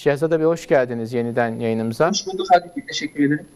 Şehzade Bey hoş geldiniz yeniden yayınımıza. Hoş bulduk Haluk Bey, teşekkür ederim.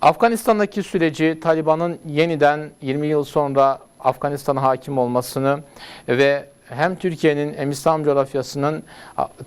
Afganistan'daki süreci Taliban'ın yeniden 20 yıl sonra Afganistan'a hakim olmasını ve hem Türkiye'nin hem İslam coğrafyasının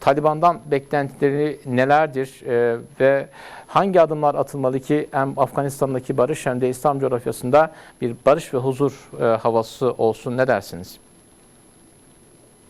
Taliban'dan beklentileri nelerdir e, ve hangi adımlar atılmalı ki hem Afganistan'daki barış hem de İslam coğrafyasında bir barış ve huzur e, havası olsun ne dersiniz?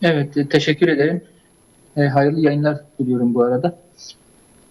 Evet, teşekkür ederim. E, hayırlı yayınlar diliyorum bu arada.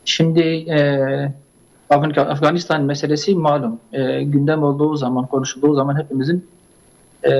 Şimdi e, Afgan- Afganistan meselesi malum. E, gündem olduğu zaman, konuşulduğu zaman hepimizin e,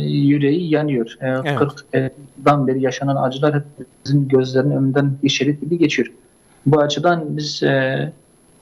yüreği yanıyor. E, Evet. 40'dan beri yaşanan acılar hepimizin gözlerinin önünden bir şerit gibi geçiyor. Bu açıdan biz e,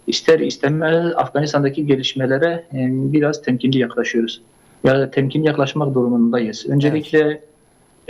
ister istemez Afganistan'daki gelişmelere e, biraz temkinli yaklaşıyoruz. Ya da temkinli yaklaşmak durumundayız. Öncelikle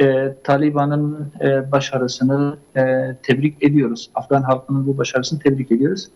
e, Taliban'ın e, başarısını e, tebrik ediyoruz. Afgan halkının bu başarısını tebrik ediyoruz.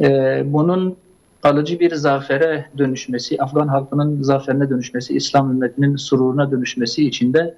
E, bunun kalıcı bir zafere dönüşmesi, Afgan halkının zaferine dönüşmesi, İslam ümmetinin sururuna dönüşmesi için de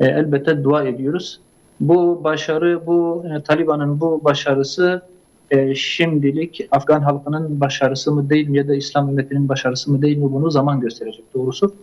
e, elbette dua ediyoruz. Bu başarı, bu e, Taliban'ın bu başarısı e, şimdilik Afgan halkının başarısı mı değil mi ya da İslam ümmetinin başarısı mı değil mi bunu zaman gösterecek doğrusu.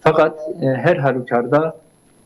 Fakat e, her halükarda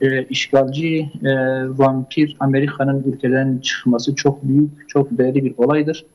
e, işgalci e, vampir Amerika'nın ülkeden çıkması çok büyük, çok değerli bir olaydır.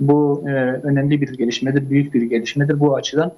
Bu e, önemli bir gelişmedir, büyük bir gelişmedir. Bu açıdan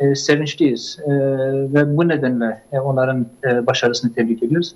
e, sevinçliyiz E, ve bu nedenle e, onların e, başarısını tebrik ediyoruz.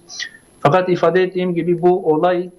Fakat ifade ettiğim gibi bu olay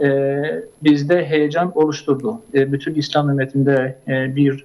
e, bizde heyecan oluşturdu. E, bütün İslam ümmetinde e, bir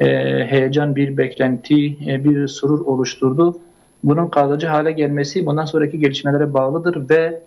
e, heyecan, bir beklenti, e, bir surur oluşturdu. Bunun kalıcı hale gelmesi bundan sonraki gelişmelere bağlıdır ve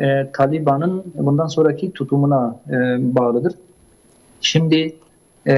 e, Taliban'ın bundan sonraki tutumuna e, bağlıdır. Şimdi e,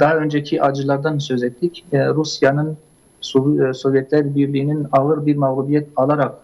daha önceki acılardan söz ettik. E, Rusya'nın e, Sovyetler Birliği'nin ağır bir mağlubiyet alarak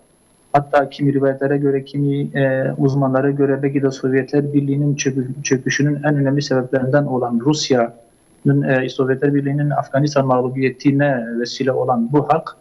hatta kimi rivayetlere göre kimi e, uzmanlara göre belki de Sovyetler Birliği'nin çökü- çöküşünün en önemli sebeplerinden olan Rusya'nın e, Sovyetler Birliği'nin Afganistan mağlubiyetine vesile olan bu halk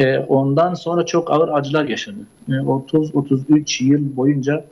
e, ondan sonra çok ağır acılar yaşadı. E, 30-33 yıl boyunca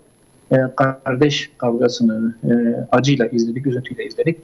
e, kardeş kavgasını e, acıyla izledik, üzüntüyle izledik.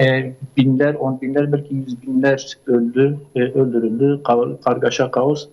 E, binler, on binler, belki yüz binler öldü, e, öldürüldü. Kar- Kargaşa, kaos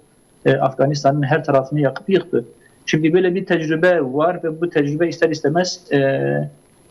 e, Afganistan'ın her tarafını yakıp yıktı. Şimdi böyle bir tecrübe var ve bu tecrübe ister istemez e,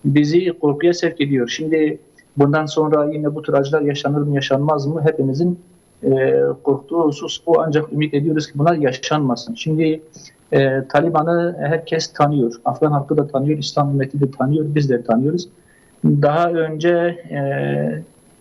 bizi korkuya sevk ediyor. Şimdi bundan sonra yine bu tür acılar yaşanır mı yaşanmaz mı hepimizin e, korktuğu husus bu ancak ümit ediyoruz ki bunlar yaşanmasın. Şimdi e, Taliban'ı herkes tanıyor. Afgan halkı da tanıyor, İslam ümmeti de tanıyor, biz de tanıyoruz. Daha önce e,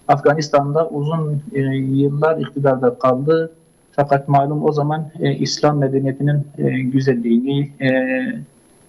Afganistan'da uzun e, yıllar iktidarda kaldı. Fakat malum o zaman e, İslam medeniyetinin e, güzelliğini e,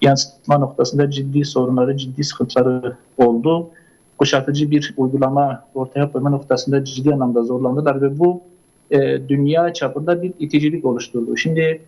yansıtma noktasında ciddi sorunları, ciddi sıkıntıları oldu. Kuşatıcı bir uygulama ortaya koyma noktasında ciddi anlamda zorlandılar ve bu e, dünya çapında bir iticilik oluşturdu. Şimdi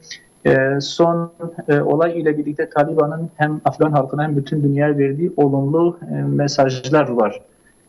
e, son e, olay ile birlikte Taliban'ın hem Afgan halkına hem bütün dünyaya verdiği olumlu e, mesajlar var.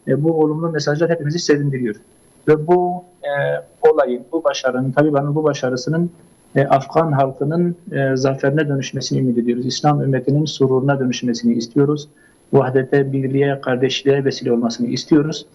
E, bu olumlu mesajlar hepimizi sevindiriyor. Ve bu e, olayın, bu başarının, Taliban'ın bu başarısının e, Afgan halkının e, zaferine dönüşmesini ümit ediyoruz. İslam ümmetinin sururuna dönüşmesini istiyoruz. Vahdete, birliğe, kardeşliğe vesile olmasını istiyoruz.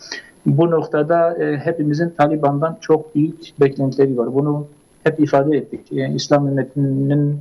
Bu noktada e, hepimizin Taliban'dan çok büyük beklentileri var. Bunu hep ifade ettik. Yani İslam ümmetinin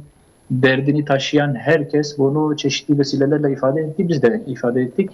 derdini taşıyan herkes bunu çeşitli vesilelerle ifade etti. Biz de ifade ettik.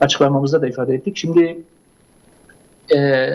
Açıklamamızda da ifade ettik. Şimdi e,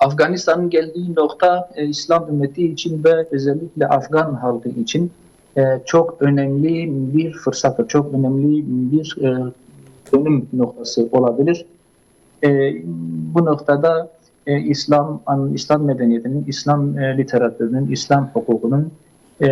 Afganistan'ın geldiği nokta e, İslam ümmeti için ve özellikle Afgan halkı için e, çok önemli bir fırsattır. Çok önemli bir e, dönüm noktası olabilir. E, bu noktada e, İslam İslam medeniyetinin, İslam e, literatürünün, İslam hukukunun e,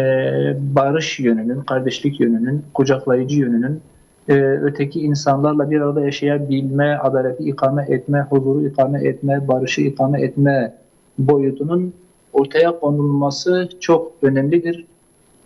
barış yönünün, kardeşlik yönünün, kucaklayıcı yönünün, e, öteki insanlarla bir arada yaşayabilme, adaleti ikame etme, huzuru ikame etme, barışı ikame etme boyutunun ortaya konulması çok önemlidir.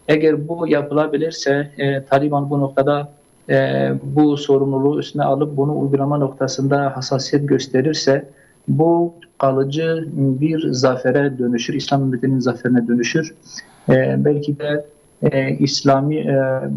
Eğer bu yapılabilirse e, Taliban bu noktada e, bu sorumluluğu üstüne alıp bunu uygulama noktasında hassasiyet gösterirse bu kalıcı bir zafere dönüşür, İslam ümmetinin zaferine dönüşür. E, belki de e, İslami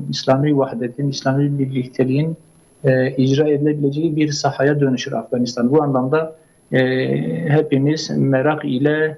İslami vahdetin, İslami birlikteliğin icra edilebileceği bir sahaya dönüşür Afganistan. Bu anlamda hepimiz merak ile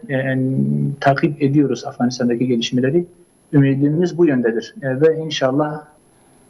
takip ediyoruz Afganistan'daki gelişmeleri. Ümidimiz bu yöndedir. Ve inşallah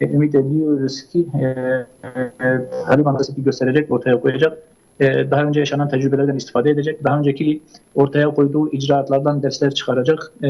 e, ümit ediyoruz ki e, e, Taliban nasıl gösterecek, ortaya koyacak. E, daha önce yaşanan tecrübelerden istifade edecek. Daha önceki ortaya koyduğu icraatlardan dersler çıkaracak. E,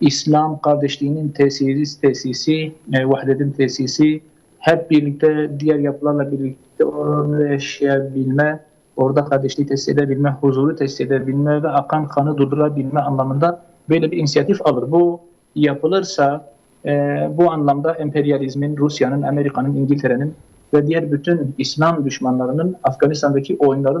İslam kardeşliğinin tesisi, tesisi, e, vahdetin tesisi, hep birlikte diğer yapılarla birlikte onu yaşayabilme, orada kardeşliği tesis edebilme, huzuru tesis edebilme ve akan kanı durdurabilme anlamında böyle bir inisiyatif alır. Bu yapılırsa e, bu anlamda emperyalizmin, Rusya'nın, Amerika'nın, İngiltere'nin ve diğer bütün İslam düşmanlarının Afganistan'daki oyunları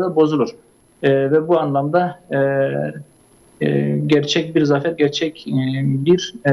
da bozulur. E, ve bu anlamda e, e, gerçek bir zafer, gerçek e, bir e,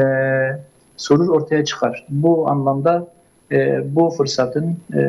sorun ortaya çıkar. Bu anlamda e, bu fırsatın e,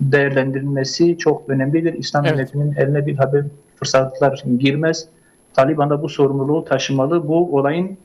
değerlendirilmesi çok önemlidir. İslam Evet. milletinin eline bir haber fırsatlar girmez. Taliban da bu sorumluluğu taşımalı. Bu olayın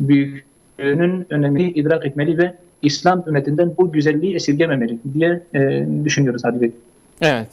büyüklüğünün önemini idrak etmeli ve İslam ümmetinden bu güzelliği esirgememeli diye e, düşünüyoruz Hadi Bey. Evet.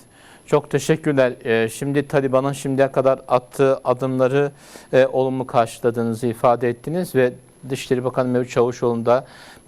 Çok teşekkürler. Ee, Şimdi Taliban'ın şimdiye kadar attığı adımları e, olumlu karşıladığınızı ifade ettiniz ve Dışişleri Bakanı Mevlüt Çavuşoğlu'nun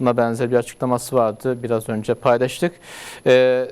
buna benzer bir açıklaması vardı. Biraz önce paylaştık. Ee,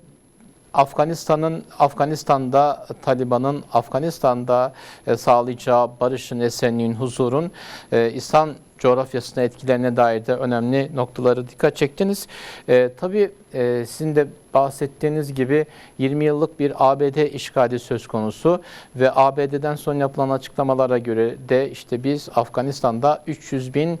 Afganistan'ın Afganistan'da Taliban'ın Afganistan'da e, sağlayacağı barışın, esenliğin, huzurun e, İslam coğrafyasına etkilerine dair de önemli noktaları dikkat çektiniz. E, tabii e, sizin de bahsettiğiniz gibi 20 yıllık bir ABD işgali söz konusu ve ABD'den son yapılan açıklamalara göre de işte biz Afganistan'da 300 bin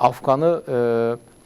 Afganı e,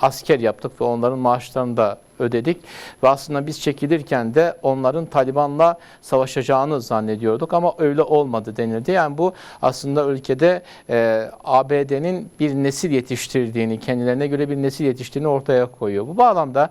asker yaptık ve onların maaşlarını da ödedik. Ve aslında biz çekilirken de onların Taliban'la savaşacağını zannediyorduk ama öyle olmadı denildi. Yani bu aslında ülkede e, ABD'nin bir nesil yetiştirdiğini, kendilerine göre bir nesil yetiştirdiğini ortaya koyuyor. Bu bağlamda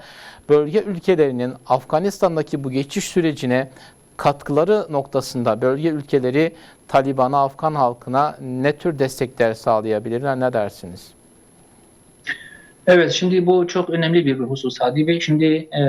bölge ülkelerinin Afganistan'daki bu geçiş sürecine katkıları noktasında bölge ülkeleri Taliban'a, Afgan halkına ne tür destekler sağlayabilirler ne dersiniz? Evet, şimdi bu çok önemli bir husus Hadi Bey. Şimdi e,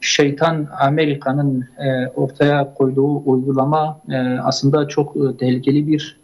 şeytan Amerika'nın e, ortaya koyduğu uygulama e, aslında çok e, tehlikeli bir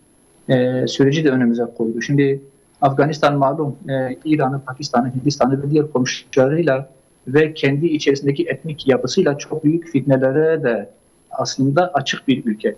e, süreci de önümüze koydu. Şimdi Afganistan malum e, İran'ı, Pakistan'ı, Hindistan'ı ve diğer komşularıyla ve kendi içerisindeki etnik yapısıyla çok büyük fitnelere de aslında açık bir ülke.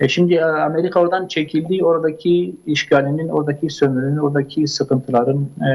E şimdi e, Amerika oradan çekildiği oradaki işgalinin, oradaki sömürünün, oradaki sıkıntıların e,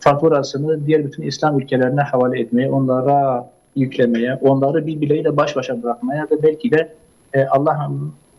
faturasını diğer bütün İslam ülkelerine havale etmeye, onlara yüklemeye, onları birbirleriyle baş başa bırakmaya ve belki de e, Allah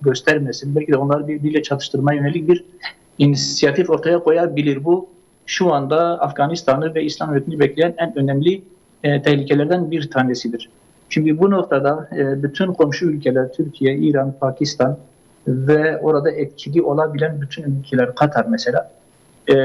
göstermesin, belki de onları birbiriyle çatıştırmaya yönelik bir inisiyatif ortaya koyabilir. Bu şu anda Afganistan'ı ve İslam ülkesini bekleyen en önemli e, tehlikelerden bir tanesidir. Şimdi bu noktada e, bütün komşu ülkeler, Türkiye, İran, Pakistan ve orada etkili olabilen bütün ülkeler, Katar mesela, e,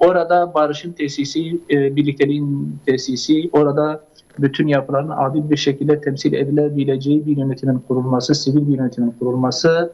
orada barışın tesisi, e, birlikteliğin tesisi, orada bütün yapıların adil bir şekilde temsil edilebileceği bir yönetimin kurulması, sivil bir yönetimin kurulması,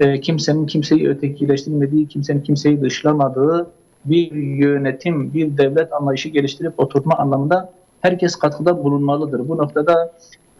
e, kimsenin kimseyi ötekileştirmediği, kimsenin kimseyi dışlamadığı bir yönetim, bir devlet anlayışı geliştirip oturtma anlamında herkes katkıda bulunmalıdır. Bu noktada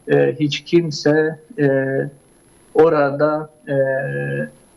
e, hiç kimse e, orada e,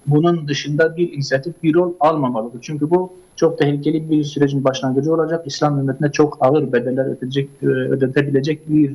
bunun dışında bir inisiyatif, bir rol almamalıdır. Çünkü bu çok tehlikeli bir sürecin başlangıcı olacak. İslam ümmetine çok ağır bedeller ödeyecek, e, ödetebilecek bir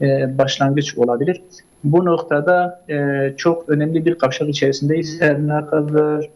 e, başlangıç olabilir. Bu noktada e, çok önemli bir kavşak içerisindeyiz. Her ne kadar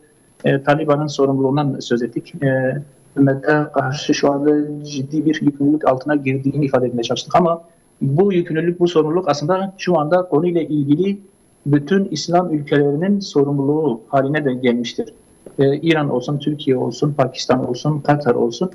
e, Taliban'ın sorumluluğundan söz ettik. E, ümmete karşı şu anda ciddi bir yükümlülük altına girdiğini ifade etmeye çalıştık. Ama bu yükümlülük, bu sorumluluk aslında şu anda konuyla ilgili bütün İslam ülkelerinin sorumluluğu haline de gelmiştir. Ee, İran olsun, Türkiye olsun, Pakistan olsun, Katar olsun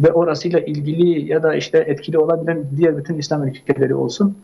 ve orasıyla ilgili ya da işte etkili olabilen diğer bütün İslam ülkeleri olsun.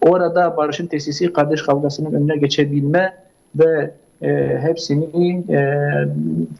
Orada barışın tesisi, kardeş kavgasının önüne geçebilme ve e, hepsini e,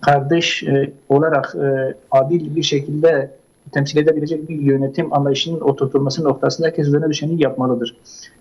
kardeş e, olarak e, adil bir şekilde temsil edebilecek bir yönetim anlayışının oturtulması noktasında herkes üzerine düşeni yapmalıdır.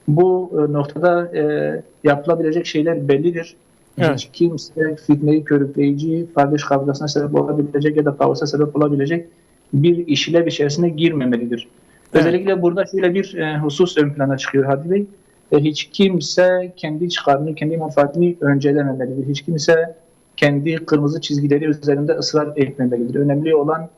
Bu e, noktada e, yapılabilecek şeyler bellidir. Evet. Hiç kimse fitneyi körükleyici, kardeş kavgasına sebep olabilecek ya da kaosa sebep olabilecek bir işlev içerisine girmemelidir. Evet. Özellikle burada şöyle bir e, husus ön plana çıkıyor Hadi Bey. Hiç kimse kendi çıkarını, kendi menfaatini öncelememelidir. Hiç kimse kendi kırmızı çizgileri üzerinde ısrar etmemelidir. Önemli olan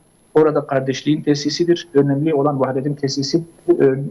orada kardeşliğin tesisidir. Önemli olan vahdetin tesisi,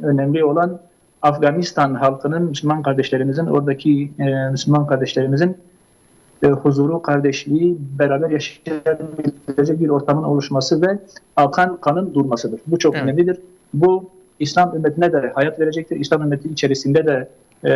önemli olan Afganistan halkının, Müslüman kardeşlerimizin, oradaki e, Müslüman kardeşlerimizin e, huzuru, kardeşliği, beraber yaşayabilecek bir ortamın oluşması ve akan kanın durmasıdır. Bu çok Evet. önemlidir. Bu İslam ümmetine de hayat verecektir. İslam ümmeti içerisinde de e,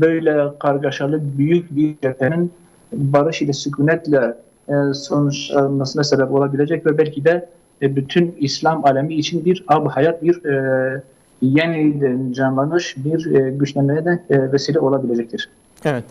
böyle kargaşalı büyük bir cephenin barış ile sükunetle e, sonuçlanmasına sebep olabilecek ve belki de e, bütün İslam alemi için bir ab hayat, bir e, yeniden canlanış, bir e, güçlenmeye de e, vesile olabilecektir. Evet.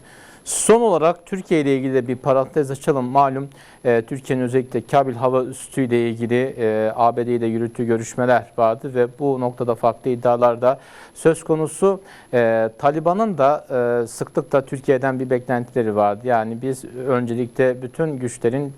Son olarak Türkiye ile ilgili de bir parantez açalım. Malum e, Türkiye'nin özellikle Kabil hava üssü ile ilgili e, ABD ile yürüttüğü görüşmeler vardı ve bu noktada farklı iddialar da söz konusu. E, Taliban'ın da e, sıklıkla Türkiye'den bir beklentileri vardı. Yani biz öncelikle bütün güçlerin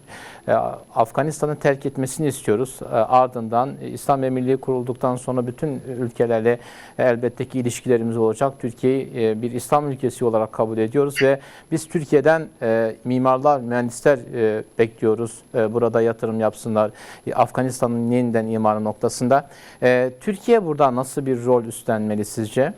e, Afganistan'ı terk etmesini istiyoruz. E, ardından İslam Emirliği kurulduktan sonra bütün ülkelerle elbette ki ilişkilerimiz olacak. Türkiye'yi e, bir İslam ülkesi olarak kabul ediyoruz ve biz Türkiye'den e, mimarlar, mühendisler e, bekliyoruz. E, burada yatırım yapsınlar. E, Afganistan'ın yeniden imarı noktasında. E, Türkiye burada nasıl bir rol üstlenmeli sizce?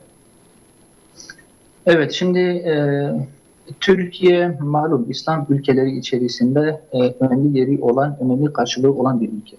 Evet, şimdi e, Türkiye malum İslam ülkeleri içerisinde e, önemli yeri olan, önemli karşılığı olan bir ülke.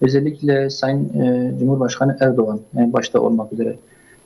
Özellikle Sayın e, Cumhurbaşkanı Erdoğan e, başta olmak üzere.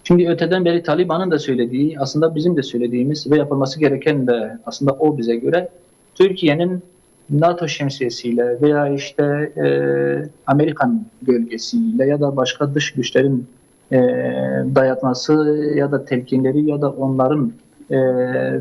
Şimdi öteden beri Taliban'ın da söylediği, aslında bizim de söylediğimiz ve yapılması gereken de aslında o bize göre Türkiye'nin NATO şemsiyesiyle veya işte e, Amerikan gölgesiyle ya da başka dış güçlerin e, dayatması ya da telkinleri ya da onların e,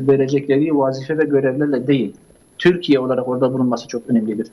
verecekleri vazife ve görevlerle değil. Türkiye olarak orada bulunması çok önemlidir.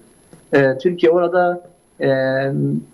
E, Türkiye orada e,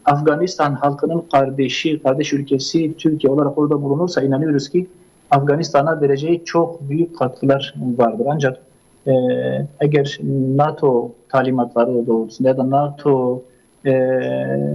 Afganistan halkının kardeşi, kardeş ülkesi Türkiye olarak orada bulunursa inanıyoruz ki Afganistan'a vereceği çok büyük katkılar vardır. Ancak e, eğer NATO talimatları doğrultusunda ya da NATO e,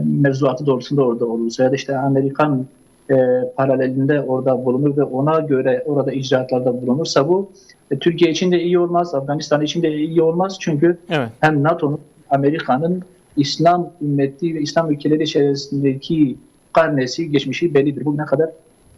mevzuatı doğrultusunda orada olursa ya da işte Amerikan e, paralelinde orada bulunur ve ona göre orada icraatlarda bulunursa bu e, Türkiye için de iyi olmaz, Afganistan için de iyi olmaz. Çünkü Evet. hem NATO'nun, Amerika'nın İslam ümmeti ve İslam ülkeleri içerisindeki karnesi, geçmişi bellidir. Bugüne kadar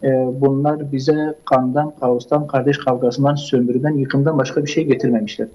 e, bunlar bize kandan, kaostan, kardeş kavgasından, sömürüden, yıkımdan başka bir şey getirmemişler.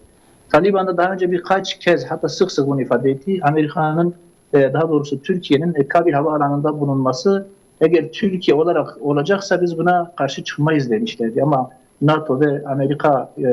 Taliban da daha önce birkaç kez hatta sık sık bunu ifade etti. Amerika'nın e, daha doğrusu Türkiye'nin e, Kabil havaalanında bulunması eğer Türkiye olarak olacaksa biz buna karşı çıkmayız demişlerdi. Ama NATO ve Amerika e,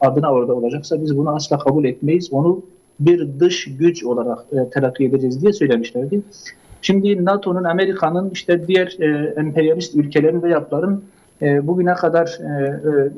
adına orada olacaksa biz bunu asla kabul etmeyiz. Onu bir dış güç olarak e, telakki edeceğiz diye söylemişlerdi. Şimdi NATO'nun, Amerika'nın, işte diğer e, emperyalist ülkelerin ve yapıların e, bugüne kadar e, e,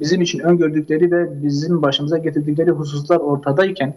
bizim için öngördükleri ve bizim başımıza getirdikleri hususlar ortadayken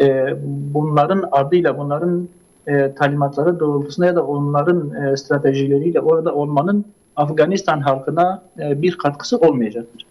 e, bunların ardıyla, bunların e, talimatları doğrultusunda ya da onların e, stratejileriyle orada olmanın Afganistan halkına e, bir katkısı olmayacaktır.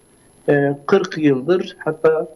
E, 40 yıldır hatta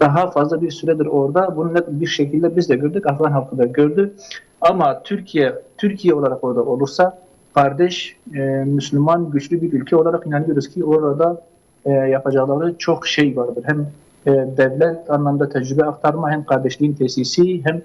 daha fazla bir süredir orada. Bunu net bir şekilde biz de gördük, Afgan halkı da gördü. Ama Türkiye Türkiye olarak orada olursa kardeş, e, Müslüman, güçlü bir ülke olarak inanıyoruz ki orada e, yapacakları çok şey vardır. Hem e, devlet anlamda tecrübe aktarma, hem kardeşliğin tesisi, hem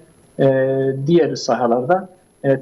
diğer sahalarda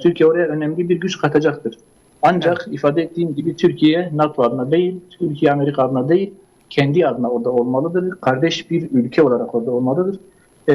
Türkiye oraya önemli bir güç katacaktır. Ancak ifade ettiğim gibi Türkiye NATO adına değil, Türkiye Amerika adına değil, kendi adına orada olmalıdır. Kardeş bir ülke olarak orada olmalıdır. E,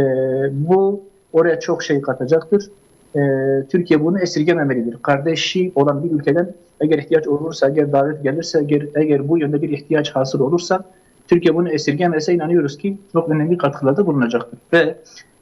bu oraya çok şey katacaktır. E, Türkiye bunu esirgememelidir. Kardeşi olan bir ülkeden eğer ihtiyaç olursa, eğer davet gelirse, eğer, eğer bu yönde bir ihtiyaç hasıl olursa Türkiye bunu esirgemese inanıyoruz ki çok önemli katkılarda bulunacaktır. Ve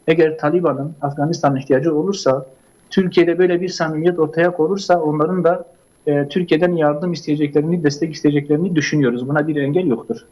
eğer Taliban'ın Afganistan'a ihtiyacı olursa, Türkiye'de böyle bir samimiyet ortaya konursa onların da e, Türkiye'den yardım isteyeceklerini, destek isteyeceklerini düşünüyoruz. Buna bir engel yoktur.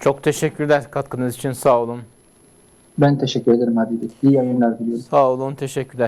Çok teşekkürler katkınız için sağ olun. Ben teşekkür ederim Habibim. İyi yayınlar diliyorum. Sağ olun, teşekkürler.